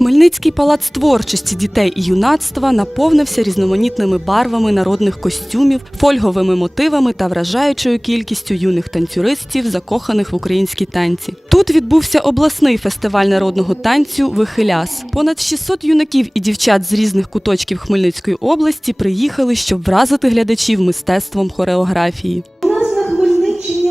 Хмельницький палац творчості дітей і юнацтва наповнився різноманітними барвами народних костюмів, фольговими мотивами та вражаючою кількістю юних танцюристів, закоханих в українські танці. Тут відбувся обласний фестиваль народного танцю Вихиляс. Понад 600 юнаків і дівчат з різних куточків Хмельницької області приїхали, щоб вразити глядачів мистецтвом хореографії. Хмельниччині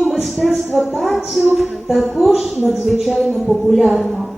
мистецтво танцю також надзвичайно популярно.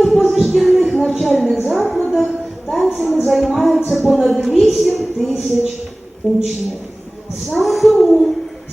Тільки в позашкільних навчальних закладах танцями займаються понад 8 тисяч учнів. Саме тому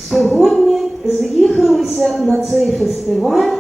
сьогодні з'їхалися на цей фестиваль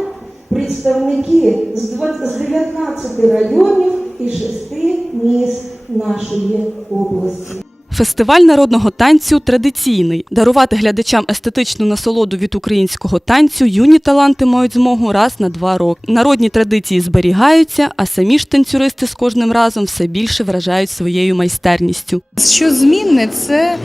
представники з 20 з 19 районів і 6 міст нашої області. Фестиваль народного танцю традиційний. Дарувати глядачам естетичну насолоду від українського танцю юні таланти мають змогу раз на два роки. Народні традиції зберігаються, а самі ж танцюристи з кожним разом все більше вражають своєю майстерністю. Що змінне, це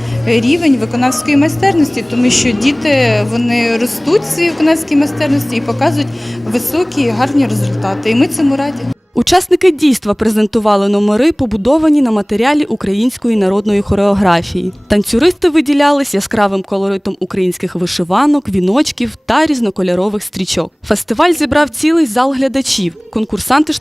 рівень виконавської майстерності, тому що діти вони ростуть в виконавській майстерності і показують високі гарні результати. І ми цьому раді. Учасники дійства презентували номери, побудовані на матеріалі української народної хореографії. Танцюристи виділялись яскравим колоритом українських вишиванок, віночків та різнокольорових стрічок. Фестиваль зібрав цілий зал глядачів. Конкурсанти ж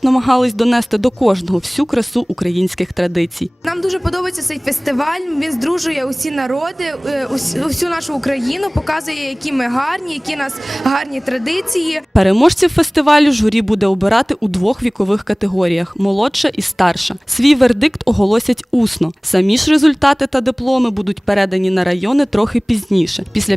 намагались донести до кожного всю красу українських традицій. Нам дуже подобається цей фестиваль. Він здружує усі народи, е, усю нашу Україну, показує, які ми гарні, які у нас гарні традиції. Переможців фестивалю журі буде обирати у двох вікових категоріях молодша і старша. Свій вердикт оголосять усно. Самі ж результати та дипломи будуть передані на райони трохи пізніше, після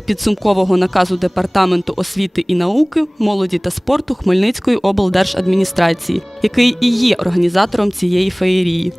підсумкового наказу департаменту освіти і науки, молоді та спорту Хмельницької облдержадміністрації, який і є організатором цієї феєрії.